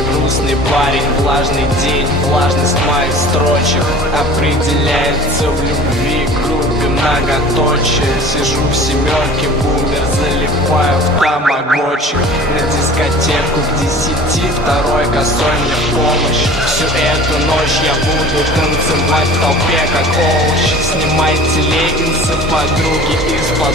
грустный парень Влажный день, влажность моих строчек Определяется в любви. Группе многоточие. Сижу в семерке, бумер, залипаю в тамагочи На дискотеку к десяти, второй косой мне помощь. Всю эту ночь я буду танцевать в толпе, как овощ. Снимайте леггинсы, подруги, из-под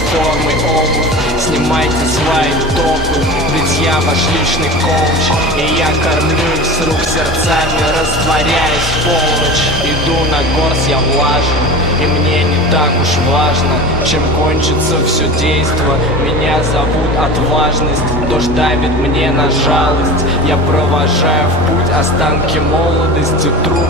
формы обувь Снимайте свои топы, ведь я ваш личный коуч И я кормлю их с рук сердцами, растворяясь в полночь. Иду на горс, я влажен, и мне не так уж важно, чем кончится все действо. Меня зовут отважность, дождь давит мне на жалость. Я провожаю в путь останки молодости, труп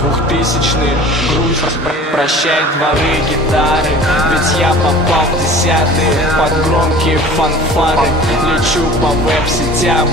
Двухтысячный грусть Прощай дворы гитары. Ведь я попал десятые Под громкие фанфары. Лечу по веб-сетям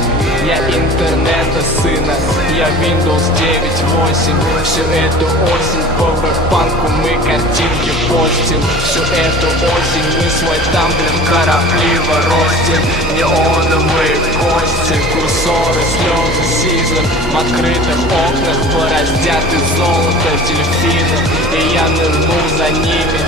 Я интернета сына. Я Windows 9.8 Всю эту осень. По веб-панку мы картинки постим. Всю эту осень мы свой тамблер торопливо ростим. Неоновые кости, курсоры, слезы, сизер В открытых окнах пораздяты золото дельфины. И я нырнул за ними,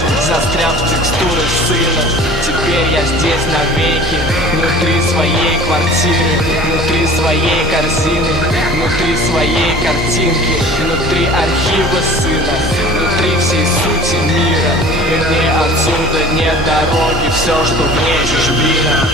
сына Теперь я здесь навеки, внутри своей квартиры Внутри своей корзины, внутри своей картинки Внутри архива сына, внутри всей сути мира. И мне отсюда нет дороги, все, что в ней чужбина